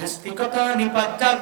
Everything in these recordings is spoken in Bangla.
নাস্তিকতা নিপাজ্জাক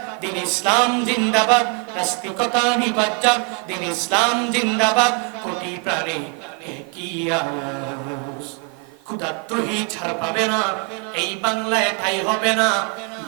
এই হবে না।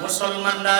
মুসলমানরা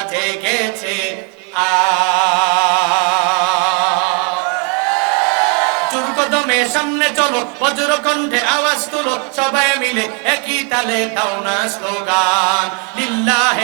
সামনে চলো বজ্র কণ্ঠে আওয়াজ তুলো। সবাই মিলে একই তালে দাও না স্লোগান।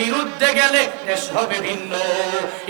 বিরুদ্ধে গেলে দেশ হবে ভিন্ন।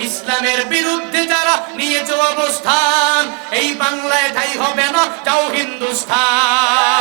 ইসলামের বিরুদ্ধে যারা নিয়েছে অবস্থান, এই বাংলায় ঠাই হবে না, যাও হিন্দুস্থান।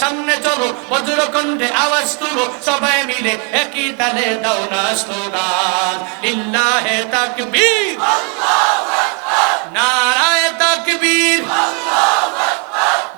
সামনে চলো বজ্র কণ্ঠে আওয়াজ তুলো, সবাই মিলে একই তালে দাও না স্লোগান। লিল্লাহে তাকবীর। নারায়ে তাকবীর।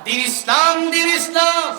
দিন ইসলাম দিন ইসলাম।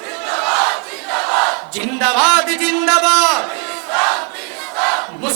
জিন্দাবাদ জিন্দাবাদ।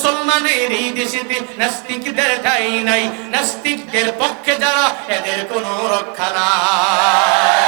মুসলমানের এই দেশেতে নাস্তিকদের ঠাই নাই। নাস্তিকদের পক্ষে যারা, এদের কোনো রক্ষা নাই।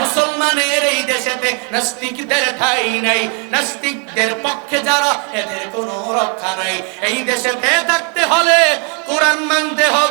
মুসলমানের এই দেশেতে নাস্তিকদের ঠাই নাই। নাস্তিকদের পক্ষে যারা, এদের কোনো রক্ষা নাই। এই দেশেতে থাকতে হলে কোরআন মানতে হবে।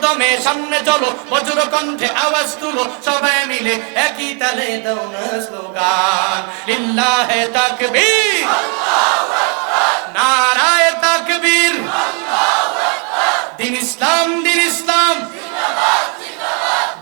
দুর্গদমে সামনে চলো বজ্র কণ্ঠে আওয়াজ তুলো, সবাই মিলে একই তালে দাও না স্লোগান। লিল্লাহে তাকবীর। নারায়ে তাকবীর। দিন ইসলাম দিন ইসলাম।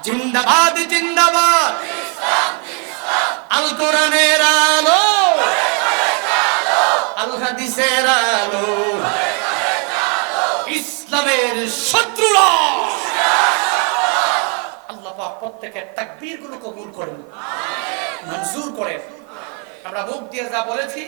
জিন্দাবাদ জিন্দাবাদ। আল কোরআনের আলো। আল হাদিসের আলো। ইসলামের শত্রুরা। আল্লাহ প্রত্যেকের তাকবীরগুলো কবুল করেন। মঞ্জুর করেন। আমরা মুখ দিয়ে যা বলেছি,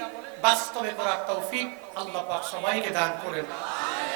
বাস্তবে করার তৌফিক আল্লাহ সবাইকে দান করেন।